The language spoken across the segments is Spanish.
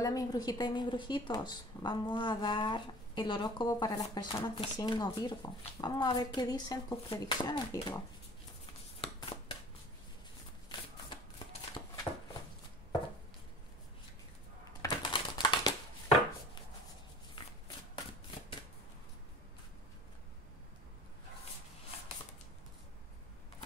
Hola mis brujitas y mis brujitos. Vamos a dar el horóscopo para las personas de signo Virgo. Vamos a ver qué dicen tus predicciones, Virgo.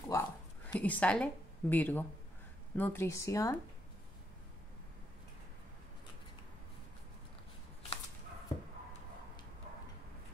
Wow. Y sale Virgo. Nutrición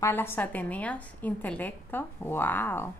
Palas Ateneas, intelecto. ¡Wow!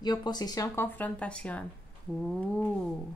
Y oposición, confrontación. Uh.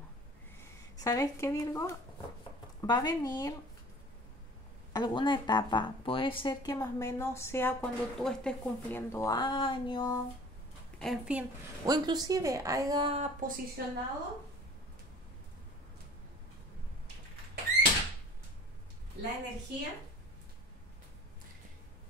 ¿Sabes qué, Virgo? Va a venir alguna etapa. Puede ser que más o menos sea cuando tú estés cumpliendo años. En fin. O inclusive haya posicionado la energía,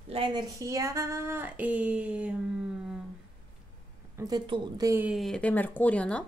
la energía eh, de, tu, de, Mercurio, ¿no?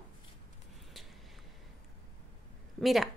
Mira,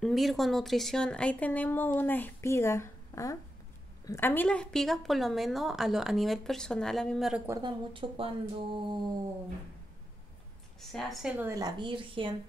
Virgo Nutrición, ahí tenemos una espiga. ¿ah? A mí las espigas, por lo menos a, a nivel personal, a mí me recuerda mucho cuando se hace lo de la Virgen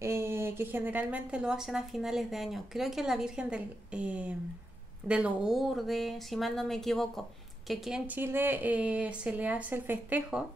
eh, que generalmente lo hacen a finales de año. Creo que la Virgen del, eh, de Lourdes, si mal no me equivoco, que aquí en Chile eh, se le hace el festejo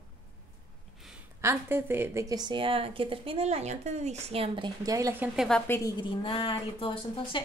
antes de, que sea, que termine el año, antes de diciembre, ya y la gente va a peregrinar y todo eso. Entonces,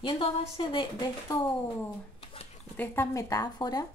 yendo a base de, de esto, de estas metáforas,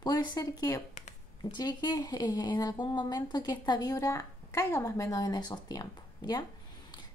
puede ser que llegue en algún momento que esta vibra caiga más o menos en esos tiempos, ¿ya?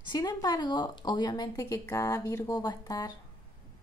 Sin embargo, obviamente que cada Virgo va a estar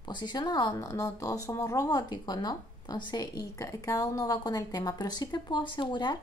posicionado, no, todos somos robóticos, ¿no? Entonces, y cada uno va con el tema, pero sí te puedo asegurar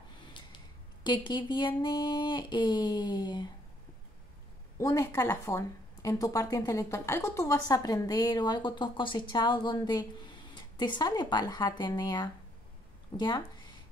que aquí viene eh, un escalafón en tu parte intelectual. Algo tú vas a aprender o algo tú has cosechado donde te sale para las Atenea, ¿ya?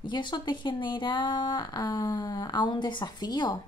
Y eso te genera a, un desafío,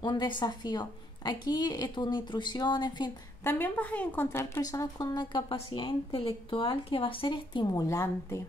un desafío. Aquí eh, tu nutrición, en fin, también vas a encontrar personas con una capacidad intelectual que va a ser estimulante.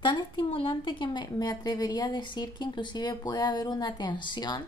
Tan estimulante que me, atrevería a decir que inclusive puede haber una tensión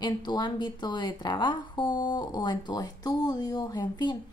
en tu ámbito de trabajo o en tus estudios, en fin.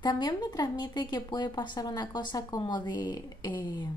También me transmite que puede pasar una cosa como de eh,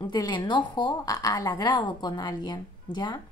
del enojo al agrado con alguien, ¿ya?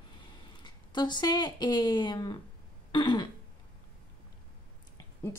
Entonces, em,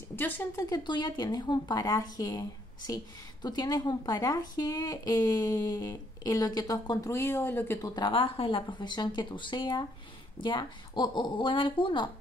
yo siento que tú ya tienes un paraje, sí, tú tienes un paraje eh, en lo que tú has construido, en lo que tú trabajas, en la profesión que tú seas, ¿ya? O, en alguno,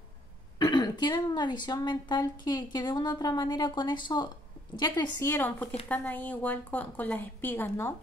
tienen una visión mental que, de una u otra manera con eso ya crecieron porque están ahí igual con, con las espigas, ¿no?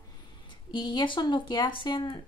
Y eso es lo que hacen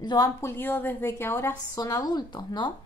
lo han pulido desde que ahora son adultos, ¿no?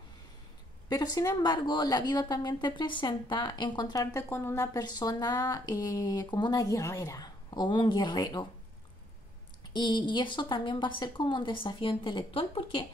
Pero sin embargo, la vida también te presenta encontrarte con una persona eh, como una guerrera o un guerrero. Y, eso también va a ser como un desafío intelectual porque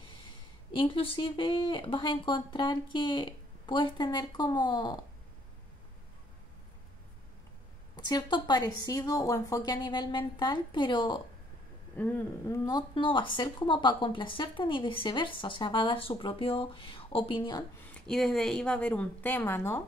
inclusive vas a encontrar que puedes tener como cierto parecido o enfoque a nivel mental, pero no, no va a ser como para complacerte ni viceversa, o sea, va a dar su propia opinión y desde ahí va a haber un tema, ¿no?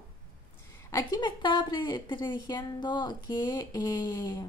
Aquí me está prediciendo que eh,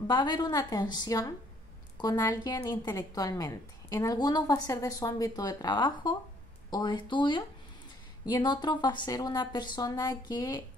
va a haber una tensión con alguien intelectualmente. En algunos va a ser de su ámbito de trabajo o de estudio y en otros va a ser una persona que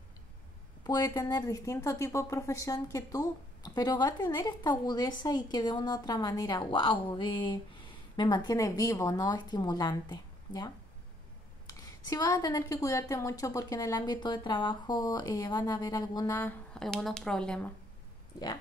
puede tener distinto tipo de profesión que tú pero va a tener esta agudeza y que de una u otra manera, wow, me mantiene vivo, ¿no? Estimulante, ¿ya? Sí vas a tener que cuidarte mucho porque en el ámbito de trabajo eh, van a haber algunos problemas, ¿ya?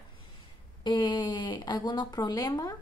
Eh, algunos problemas.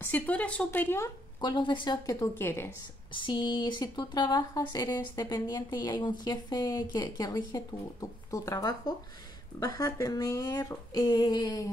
Si tú eres superior, con los deseos que tú quieres. Si, si tú trabajas, eres dependiente y hay un jefe que, que rige tu, tu trabajo, vas a tener, eh,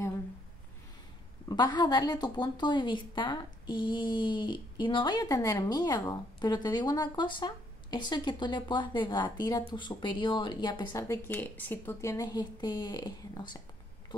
vas a darle tu punto de vista y, no vaya a tener miedo. Pero te digo una cosa, eso que tú le puedas debatir a tu superior y a pesar de que si tú tienes este, no sé,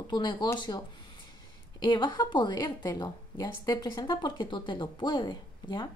tu, negocio, eh, vas a podértelo, ya te presenta porque tú te lo puedes, ya.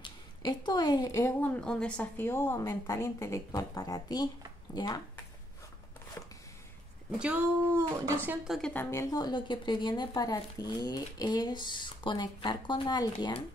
Esto es, un, un, desafío mental e intelectual para ti, ya. Yo, yo siento que también lo, lo que previene para ti es conectar con alguien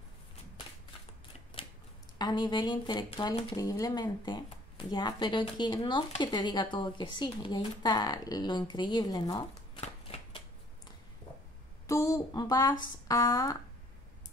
a nivel intelectual increíblemente, ¿ya? Pero que no es que te diga todo que sí, y ahí está lo increíble, ¿no? Tú vas a,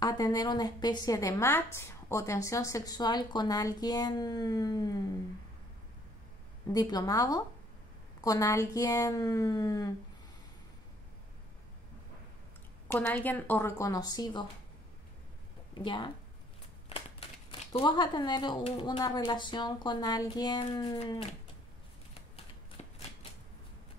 a tener una especie de match o tensión sexual con alguien diplomado, con alguien con alguien o reconocido, ¿ya? tú vas a tener una relación con alguien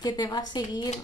que te va a seguir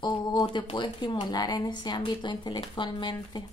o, te puede estimular en ese ámbito intelectualmente.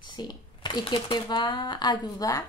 Sí, y que te va a ayudar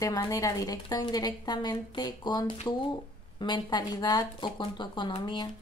de manera directa o indirectamente con tu mentalidad o con tu economía.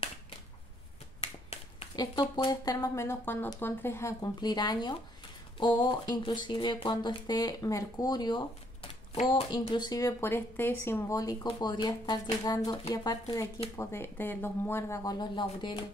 Esto puede estar más o menos cuando tú entres a cumplir años o inclusive cuando esté Mercurio o inclusive por este simbólico podría estar llegando y aparte de aquí pues, de, los muérdagos, los laureles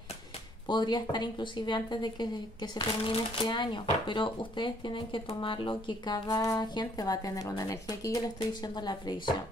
podría estar inclusive antes de que, que, se termine este año. Pero ustedes tienen que tomarlo que cada gente va a tener una energía. Aquí yo le estoy diciendo la predicción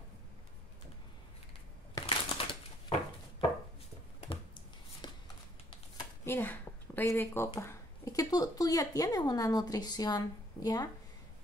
mira rey de copa es que tú, tú ya tienes una nutrición, ¿ya?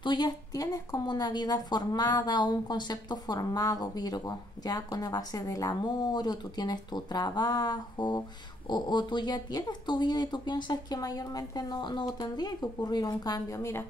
Tú ya tienes como una vida formada o un concepto formado, Virgo, ya con la base del amor, o tú tienes tu trabajo, o, o tú ya tienes tu vida y tú piensas que mayormente no, no tendría que ocurrir un cambio. Mira,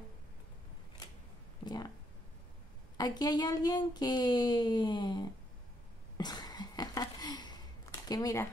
ya. Aquí hay alguien que... que mira,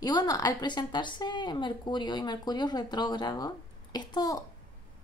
y bueno, al presentarse Mercurio y Mercurio retrógrado, esto,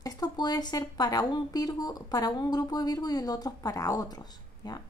esto puede ser para un Virgo, para un grupo de Virgo y el otro para otros, ¿ya?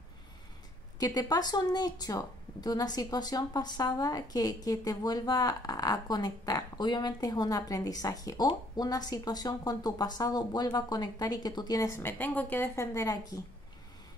Que te pase un hecho de una situación pasada que, que te vuelva a, conectar. Obviamente es un aprendizaje. O una situación con tu pasado vuelva a conectar y que tú tienes, me tengo que defender aquí.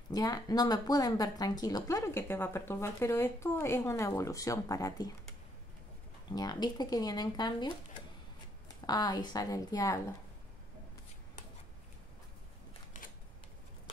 Ya no me pueden ver tranquilo. Claro que te va a perturbar, pero esto es una evolución para ti. ¿Ya? ¿Viste que viene en cambio? Ahí sale el diablo.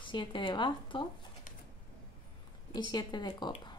Siete de basto y siete de copa.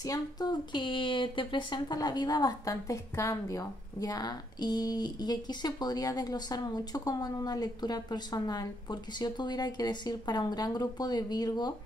Siento que te presenta la vida bastantes cambios, ¿ya? Y, aquí se podría desglosar mucho como en una lectura personal, porque si yo tuviera que decir para un gran grupo de Virgo,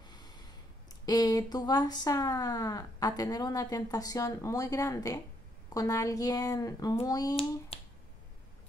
eh, tú vas a, a tener una tentación muy grande con alguien muy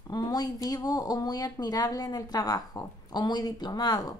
muy vivo o muy admirable en el trabajo o muy diplomado,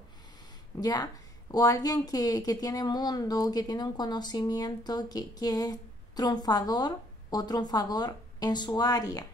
¿ya? O alguien que, que tiene mundo, que tiene un conocimiento, que, que es triunfador o triunfador en su área.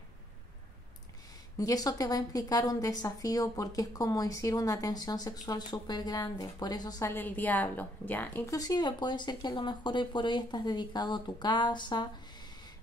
Y eso te va a implicar un desafío porque es como decir una tensión sexual súper grande. Por eso sale el diablo, ¿ya? Inclusive puede ser que a lo mejor hoy por hoy estás dedicado a tu casa,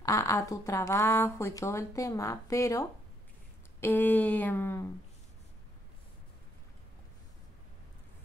a, a tu trabajo y todo el tema, pero eh,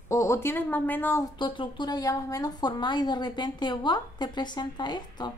o, tienes más o menos tu estructura ya más o menos formada y de repente te presenta esto.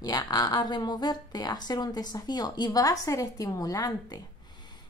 Ya a, removerte a hacer un desafío y va a ser estimulante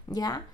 ya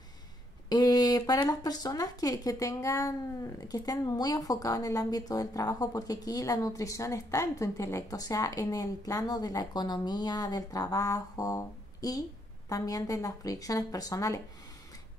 eh, para las personas que, que, tengan que estén muy enfocados en el ámbito del trabajo porque aquí la nutrición está en tu intelecto o sea en el plano de la economía del trabajo y también de las proyecciones personales.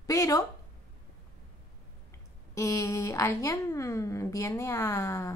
Pero eh, alguien viene a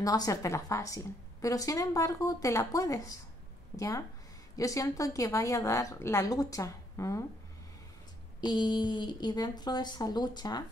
no hacértela fácil, pero sin embargo te la puedes, ¿ya? Yo siento que vaya a dar la lucha y, y, dentro de esa lucha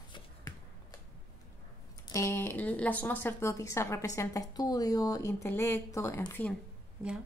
Eh, la suma sacerdotisa representa estudio, intelecto, en fin, ¿ya?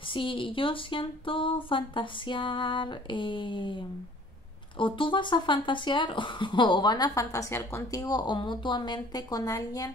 Si yo siento fantasear, eh, o tú vas a fantasear, o, van a fantasear contigo, o mutuamente con alguien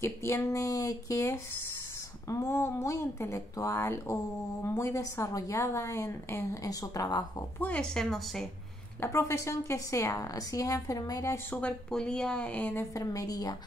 que tiene, que es muy, intelectual o muy desarrollada en, en su trabajo. Puede ser, no sé, la profesión que sea, si es enfermera es súper pulida en enfermería,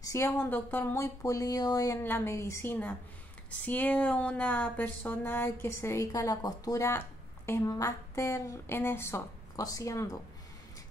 si es un doctor muy pulido en la medicina, si es una persona que se dedica a la costura, es máster en eso, cosiendo.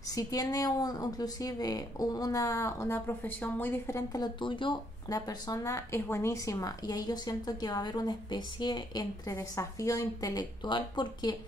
Si tiene inclusive una, una profesión muy diferente a lo tuyo, la persona es buenísima y ahí yo siento que va a haber una especie entre desafío intelectual porque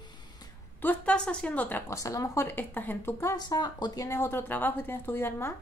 tú estás haciendo otra cosa, a lo mejor estás en tu casa o tienes otro trabajo y tienes tu vida al más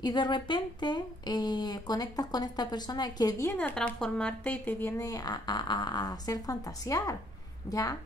y de repente eh, conectas con esta persona que viene a transformarte y te viene a, hacer fantasear, ¿ya?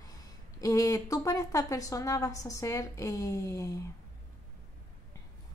Eh, tú para esta persona vas a ser eh,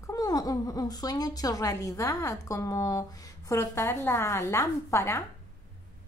como un, sueño hecho realidad, como frotar la lámpara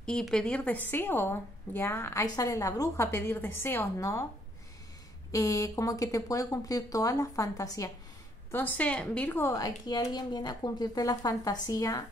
y pedir deseos, ¿ya? Ahí sale la bruja, pedir deseos, ¿no? como que te puede cumplir todas las fantasías. Entonces, Virgo, aquí alguien viene a cumplirte la fantasía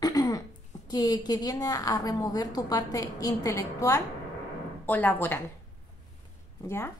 que, viene a remover tu parte intelectual o laboral. ¿Ya?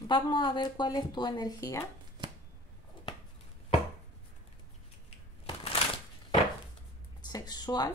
Vamos a ver cuál es tu energía. Sexual.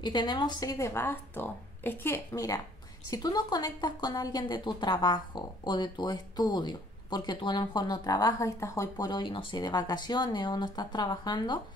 Y tenemos seis de basto. Es que, mira, si tú no conectas con alguien de tu trabajo o de tu estudio, porque tú a lo mejor no trabajas estás hoy por hoy, no sé, de vacaciones o no estás trabajando,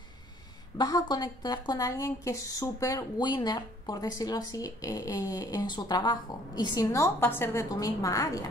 vas a conectar con alguien que es súper winner, por decirlo así, eh, eh, en su trabajo. Y si no, va a ser de tu misma área.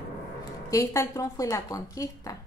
Y ahí está el triunfo y la conquista.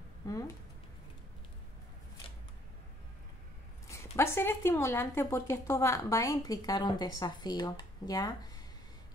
Va a ser estimulante porque esto va, va a implicar un desafío, ¿ya?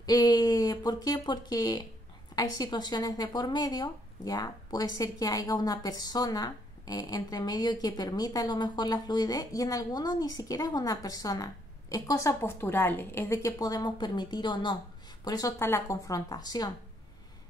Eh, ¿Por qué? Porque hay situaciones de por medio, ya puede ser que haya una persona eh, entre medio que permita a lo mejor la fluidez y en algunos ni siquiera es una persona, es cosa posturales, es de que podemos permitir o no. Por eso está la confrontación.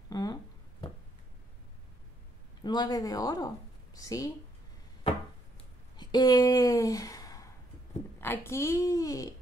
¿Mm? Nueve de oro, sí. Eh, aquí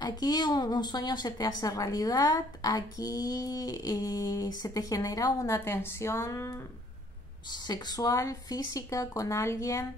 Aquí un, sueño se te hace realidad, aquí eh, se te genera una tensión sexual, física con alguien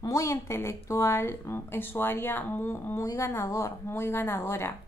muy intelectual, en su área muy, ganador, muy ganadora,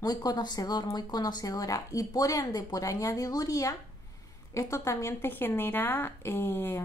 muy conocedor, muy conocedora. Y por ende, por añadiduría, esto también te genera eh,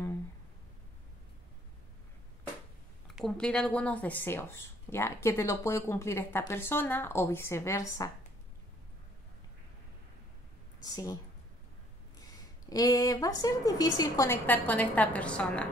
cumplir algunos deseos. ¿ya? Que te lo puede cumplir esta persona o viceversa. Sí. Eh, va a ser difícil conectar con esta persona,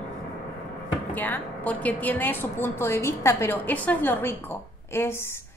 ¿ya? Porque tiene su punto de vista, pero eso es lo rico, es,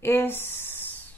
es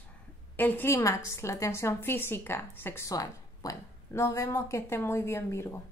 el clímax, la tensión física, sexual. Bueno, nos vemos que esté muy bien Virgo.